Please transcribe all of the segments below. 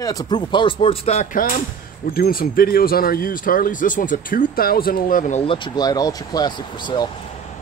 Yeah, it's approvalpowersports.com. We're doing some videos on our used Harleys. This one's a 2011 Electra Glide Ultra Classic for sale.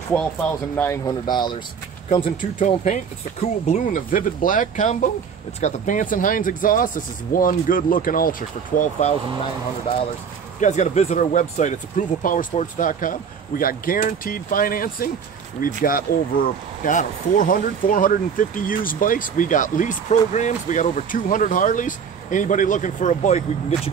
$12,900. Comes in two-tone paint. It's the cool blue and the vivid black combo. It's got the Vance and Hines exhaust. This is one good-looking Ultra for $12,900. You guys got to visit our website. It's approvalpowersports.com. We got guaranteed financing. We've got over got 400, 450 used bikes. We got lease programs. We got over 200 Harleys. Anybody looking for a bike, we can get you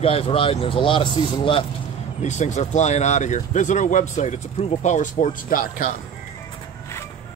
guys riding. There's a lot of season left. These things are flying out of here. Visit our website. It's approvalpowersports.com.